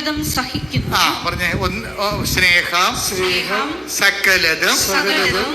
സകലതും സഹിക്കുന്നു. ആ പറഞ്ഞേ ഒന്ന് സ്നേഹം സ്നേഹം സകലതും സകലതും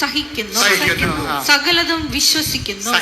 സഹിക്കുന്നു. സകലതും വിശ്വസിക്കുന്നു.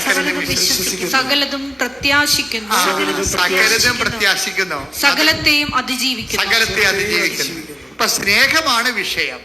സകലതും പ്രത്യാശിക്കുന്നു. സകലതും പ്രത്യാശിക്കുന്നു. സകലത്തെയും അതിജീവിക്കുന്നു. സകലത്തെ അതിജീവിക്കുന്നു. ഇപ്പൊ സ്നേഹമാണ് വിഷയം.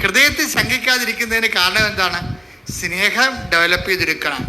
ഹൃദയത്തിൽ ശങ്കിക്കാതിരിക്കുന്നതിന് കാരണം എന്താണ്? സ്നേഹം ഡെവലപ്പ് ചെയ്തെടുക്കണം.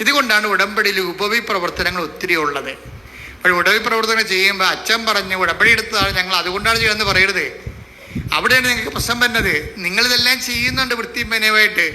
ഇതുകൊണ്ടാണ് ഉടമ്പടിയിൽ ഉപവി പ്രവർത്തനങ്ങൾ ഒത്തിരി ഉള്ളത്. അപ്പോൾ ഉടവി പ്രവർത്തനം ചെയ്യുമ്പോൾ അച്ഛൻ പറഞ്ഞു ഉടമ്പടി എടുത്തതാണ് ഞങ്ങൾ അതുകൊണ്ടാണ് ചെയ്യുന്നത് പറയരുത്. അവിടെയാണ് നിങ്ങൾക്ക് പ്രശ്നം വരുന്നത്. നിങ്ങളിതെല്ലാം ചെയ്യുന്നുണ്ട് വൃത്തിയും മെനവായിട്ട്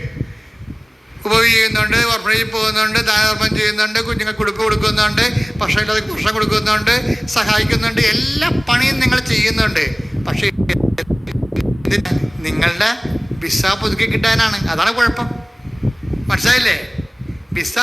ഉപവി ചെയ്യുന്നുണ്ട് ഓർഫണേജിൽ പോകുന്നുണ്ട് ദാനധർമ്മം ചെയ്യുന്നുണ്ട് കുഞ്ഞുങ്ങൾക്ക് ഉടുപ്പ് കൊടുക്കുന്നുണ്ട് ഭക്ഷണമില്ലാതെ ഭക്ഷണം കൊടുക്കുന്നുണ്ട് സഹായിക്കുന്നുണ്ട് എല്ലാ പണിയും നിങ്ങൾ ചെയ്യുന്നുണ്ട്. പക്ഷേ നിങ്ങളുടെ വിസ പുതുക്കി കിട്ടാനാണ്. അതാണ് കുഴപ്പം. മനസ്സിലായില്ലേ? വിസ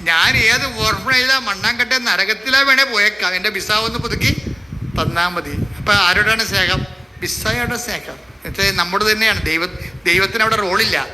ഞാൻ ഏത് ഓർഫണേജിലാ മണ്ണാങ്കട്ടെ നരകത്തിലാ വേണേ പോയേക്കാം. എന്റെ വിസ ഒന്ന് പുതുക്കി തന്നാൽ മതി. അപ്പം ആരോടാണ് സ്നേഹം? വിസയുടെ സ്നേഹം. എന്നുവെച്ചാൽ നമ്മുടെ തന്നെയാണ്. ദൈവ ദൈവത്തിന് അവിടെ റോളില്ല